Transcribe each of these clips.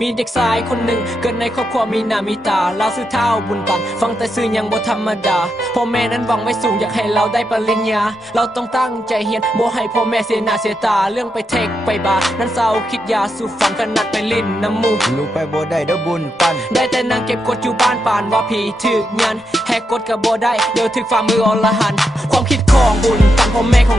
มีเด็กชายคนหนึ่งเกิดในครอบครัวมีหน้ามีตาลาวซื้อเท้าบุญกันฟังแต่ซื้อยังบ่ธรรมดาพ่อแม่นั้นหวังไว้สูงอยากให้เราได้ปริญญาเราต้องตั้งใจเรียนบ่ให้พ่อแม่เสียหน้าเสียตาเรื่องไปเทคไปบาร์นั้นเศร้าคิดยาสู่ฝังขนาดไปลิ้นน้ำมูกลูกไปบ่ได้เด้อบุญปันได้แต่นั่งเก็บกดอยู่บ้านปานว่าผีถึกยันแหกกฎกับบ่ได้เดี๋ยวถึกฝ่ามืออรหันต์ความคิดของบุญตันพ่อแม่ขอ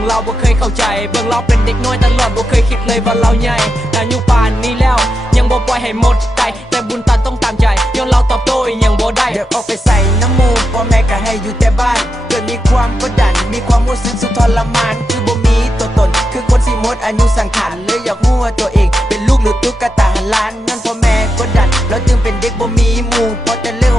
งเราบ่เคยเข้าใจ เบิ่งเราเป็นเด็กน้อยตลอดบ่เคยคิดเลยว่าเราใหญ่แต่ยุคป่านนี้แล้วยัง บ่ปล่อยให้หมดใจแต่บุญตันต้องตามใจย้อนเราตอบโต้ยังบ่ได้เดี๋ยวออกไปใส่น้ำมูกพ่อแม่ก็ให้อยู่แต่บ้านเกิดมีความกดดัน มีความรู้สึกสุดทรมานคือบ่มีตัวตน คือคนสิหมดอายุสังขารเลยอยากรู้ว่าตัวเองเป็นลูกหรือตุ๊กตาหันล้านนั่นพ่อแม่กดดันแล้วจึงเป็นเด็กบ่มีมู่พอแต่เรื่องโ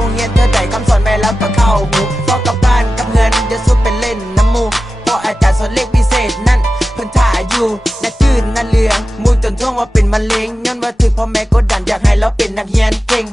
รงเรียนเธอได้คำสอนแม่แล้วก็เข้า พ่อแม่ก็ดันอยากให้เราเป็นนักเรียนเก่ง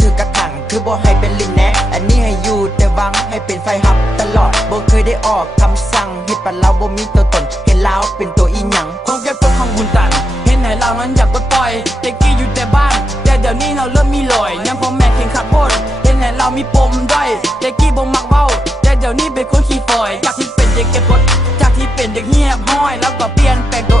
ออกคำสั่งเห็ดปันเราบ่มีตัวตนเห็นลาเป็นตัวอีหยังความแก็บตัวของบุญตัน เห็นไหนเรานั้นอยากกดปล่อยแต่กี้อยู่แต่บ้าน แต่เดี๋ยวนี้เราเริ่มมีลอยยังพ่อแม่เข่งขัดโพดเห็นไหนเรามีปมด้อยแต่กี้บ่มักเบ้าแต่เดี๋ยวนี้เป็นคนขี้ฝอยจากที่เป็นเด็กเก็บกดจากที่เป็นเด็กเงียบห้อย แล้วก็เปลี่ยนแปลงตัว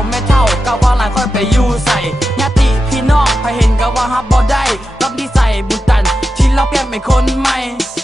พ่อเท่าแม่เท่าก็ว่าหลายคนไปอยู่ใส่ญาติพี่น้องพอเห็นก็ว่าฮับบ่ได้รับดีใส่บุญตัน ที่เราเปลี่ยนเป็นคนใหม่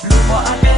รู้ว่าอาจเป็น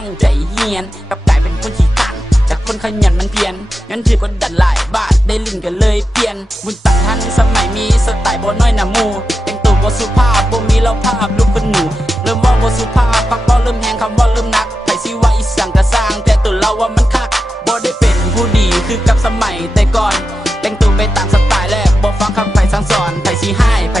ตั้งใจเรียนกลับกลายเป็นคนขี้ตันจากคนขยันมันเพียนงั้นถือกดดันหลายบาทได้ลิ้นกันเลยเปลี่ยนบุญตันทันสมัยมีสไตล์บ่น้อยหนามูแต่งตัวบ่สุภาพบ่มีเราภาพลูกคนหนูเริ่มว่าบ่สุภาพปักเว้าเริ่มแหงคำว่าเริ่มนักไผสิว่าอีสั่งกระสร้าง แต่ตัวเราว่ามันคักบ่ได้เป็นผู้ดีคือกับสมัยแต่ก่อนแต่งตัวไปตามสไตล์และบ่ฟังคำไผ่สั่งสอนไผ่สิให้ไผ่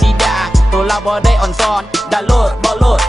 สิด่าตัวเราบ่ได้อ่อนซ้อนดาโลดบ่โลด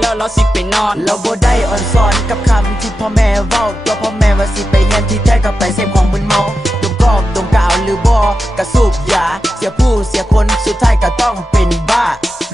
แล้วแล้วเราสิไปนอน เราบ่ได้อ่อนสอนกับคำที่พ่อแม่เว้าตัวพ่อแม่ว่าสิไปเฮียนที่แท้ก็ไปเสพของมึนเมาดมกอกดมกาวหรือบ่กระสูบยาเสียผู้เสียคนสุดท้ายก็ต้องเป็นบ้า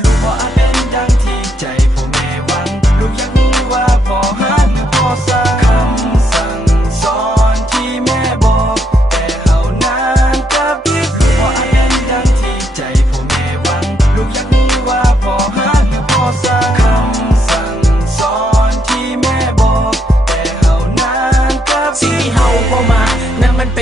ลูกบ่อ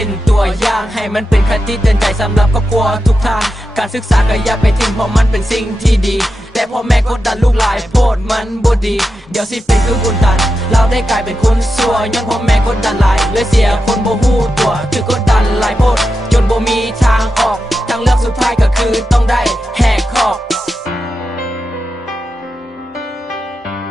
เป็นตัวอย่างให้มันเป็นคติเตือนใจสำหรับครอบครัวทุกทาง การศึกษาก็อย่าไปทิ้งเพราะมันเป็นสิ่งที่ดี แต่พ่อแม่กดดันลูกหลายโพดมันบ่ดี เดี๋ยวสิเป็นคือบุญตัน เราได้กลายเป็นคนสัวย้อนพ่อแม่กดดันหลายเลยเสียคนบ่ฮู้ตัวถือกดดันหลายโพดจนบ่มีทางออกทางเลือกสุดท้ายก็คือต้องได้แหกคอก